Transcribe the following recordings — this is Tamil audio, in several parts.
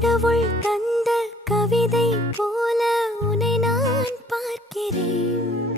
கடவுள் தந்த கவிதை போல உன்னை நான் பார்க்கிறேன்.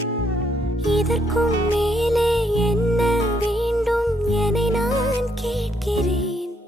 இதற்கும் மேலே என்ன வேண்டும் என நான் கேட்கிறேன்.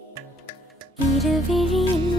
இருவிழியில்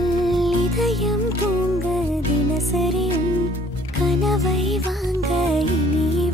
இதயம் தூங்க தினசரியும் கனவை வாங்க இனி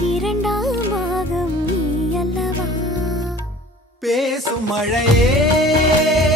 இரண்டாம் பாகம் நீ அல்லவா? பேசும் மழையே.